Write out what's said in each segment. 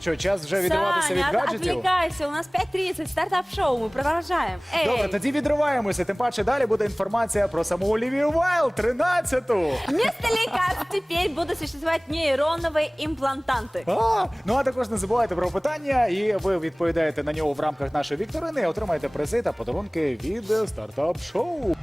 Що, час вже відриватися від Саня, гаджетів? отвлекайся, у нас 5.30, стартап-шоу, мы продолжаем. Эй, Добре, тоді відриваємося. Тим паче далі буде інформація про саму Олівію Вайл, 13-ту. вместо лекарств теперь будут существовать нейроновые имплантанты. А, ну а також не забувайте про питання, і ви відповідаєте на нього в рамках нашої вікторини і отримаєте призи та подарунки від е, стартап шоу.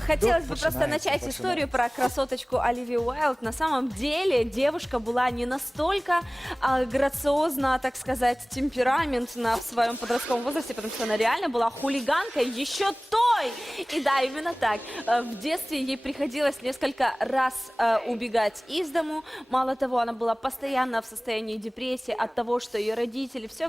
Хотелось бы просто начать историю про красоточку Оливию Уайлд. На самом деле девушка была не настолько а, грациозна, так сказать, темпераментна в своем подростковом возрасте, потому что она реально была хулиганкой еще той. И да, именно так. Э, В детстве ей приходилось несколько раз э, убегать из дому. Мало того, она была постоянно в состоянии депрессии от того, что ее родители все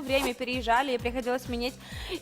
время переезжали, ей приходилось менять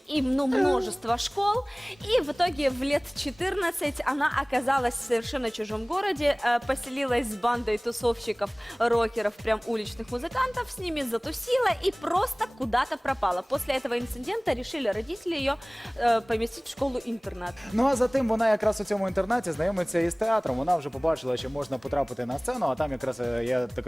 им ну, множество школ. И в итоге в лет 14 она оказалась в совершенно чужом городе, э, поселилась с бандой тусовщиков, рокеров, прям уличных музыкантов, с ними затусила и просто куда-то пропала. После этого инцидента решили родители ее э, поместить в школу-интернат. Ну а затим вона якраз у цьому інтернаті знайомиться із театром. Вона вже побачила, що можна потрапити на сцену, а там якраз е, я так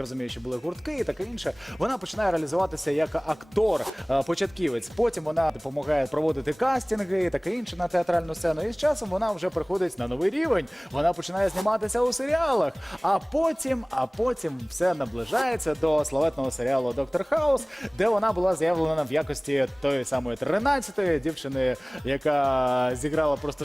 розумію, що були гуртки і таке інше. Вона починає реалізуватися як актор, е, початківець. Потім вона допомагає проводити кастинги і таке інше на театральну сцену. І з часом вона вже приходить на новий рівень. Вона починає зніматися у серіалах. А потім, а потім все наближається до славетного серіалу Доктор Хаус, де вона була заявлена в якості тої самої 13-ї дівчини, яка зіграла просто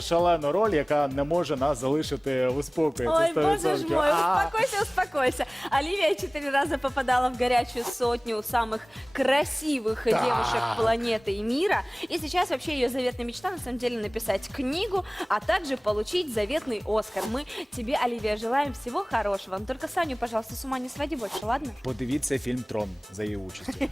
шалену роль, яка не може нас залишити у спокої. Ой, Це боже ж 100%. мой, А, успокойся, успокойся. Оливия четыре раза попадала в горячую сотню самых красивых девушек планеты и мира. И сейчас вообще ее заветная мечта, на самом деле, написать книгу, а также получить заветный Оскар. Мы тебе, Оливия, желаем всего хорошего. Но только Саню, пожалуйста, с ума не своди больше, ладно? Подивіться фільм Трон за її участю.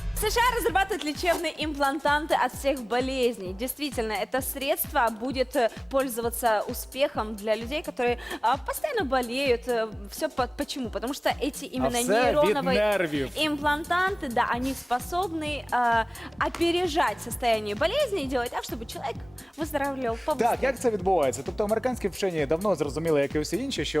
США разрабатывают лечебные имплантанты от всех болезней. Действительно, это средство будет э, пользоваться успехом для людей, которые а, постоянно болеют. Все почему? Потому что эти именно все від нейроновые нервів. имплантанты, да, они способны а, опережать состояние болезни и делать так, чтобы человек побыстрее. Так, як це відбувається? Тобто американські вчені давно зрозуміли, як і всі інші, що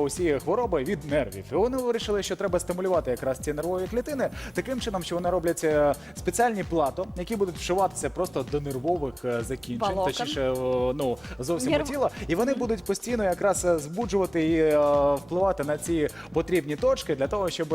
усі хвороби від нервів. І вони вирішили, що треба стимулювати якраз ці нервові клітини таким чином, що вони роблять е, спеціальні плато, які будуть вшиватися просто до нервових е, закінчень, Волокон. точніше, е, ну зовсім Нерв- тіла. І вони будуть постійно якраз збуджувати і впливати на ці потрібні точки для того, щоб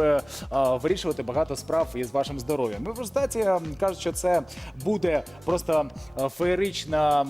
вирішувати багато справ із вашим здоров'ям. І в результаті е, кажуть, що це буде просто феєрична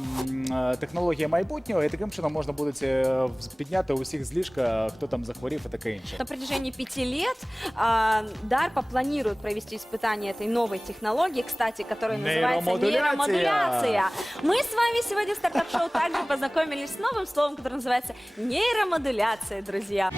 технологія майбутнього, і таким чином можна буде е, підняти усіх з ліжка, хто там захворів і таке інше. На протяжении пяти лет а, DARPA планирует провести испытание этой новой технологии, кстати, которая называется Нейромодуляция. нейромодуляция. Мы с вами сегодня в стартап-шоу также познакомились с новым словом, которое называется нейромодуляция, друзья.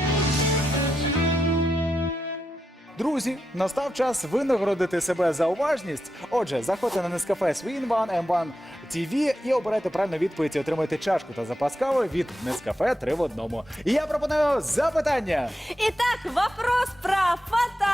Друзі, настав час винагородити себе за уважність. Отже, заходьте на Нескафе Свінван M1 TV і обирайте правильну відповідь і отримайте чашку та запас кави від Нескафе 3 в одному. І я пропоную запитання. Итак, вопрос про фото...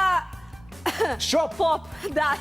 Що Поп, да.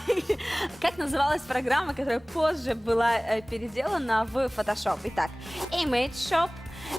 Как называлась программа, которая позже была э, переделана в Photoshop? Итак, Image Shop,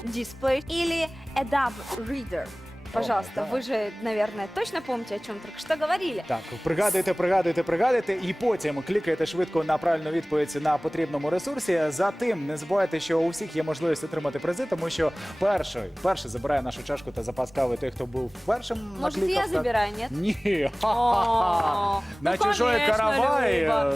Display или Adobe Reader? Пожалуйста, да. вы же, наверное, точно помните, о чем только что говорили. Так, пригадуйте, пригадуйте, пригадуйте, і потім клікайте швидко на правильну відповідь на потрібному ресурсі. Затим не забувайте, що у всіх є можливість отримати призи, тому що перший, перший забирає нашу чашку та запас кави той, хто був першим. Может, наклікав, я так? забираю, нет? Ні. О, На ну, чужої конечно, караваї. Люба.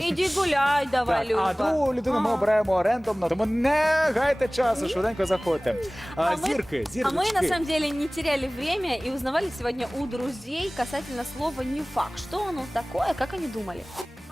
Иди гуляй давай, Так, а Люба. другу людину ми А. обираємо рандомно, тому не гайте часу, швиденько заходьте. А, А мы- зірки, А зірочки. мы на самом деле не теряли время и узнавали сегодня у друзей касательно слова «ньюфак». Что оно такое, как они думали?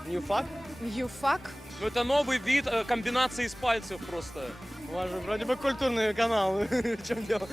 Ньюфак? Юфак. Ну это новый вид э, комбинации из пальцев просто. У вас же вроде бы культурный канал. В чем дело?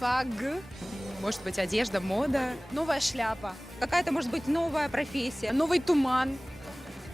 Фаг. Может быть, одежда, мода. Новая шляпа. Какая-то, может быть, новая профессия. Новый туман.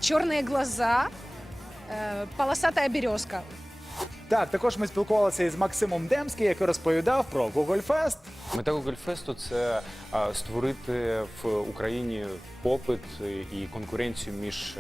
Черные глаза. э, полосатая березка. Так, також ми спілкувалися із Максимом Демським, який розповідав про Google Fest. Мета Гогольфесту це а, створити в Україні попит і конкуренцію між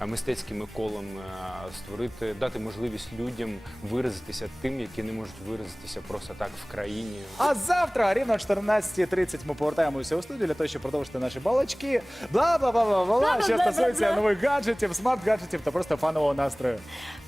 е, мистецькими колами, а, створити, дати можливість людям виразитися тим, які не можуть виразитися просто так в країні. А завтра, рівно о 14.30, ми повертаємося у студію для того, щоб продовжити наші балачки. Бла бла бла бла бла. Що Бла-бла-бла-бла-бла. стосується нових гаджетів, смарт-гаджетів та просто фанового настрою.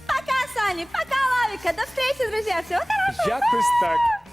Пока, Саня, пока, Лавика. До встречи, друзья. Всего хорошего. Якось так.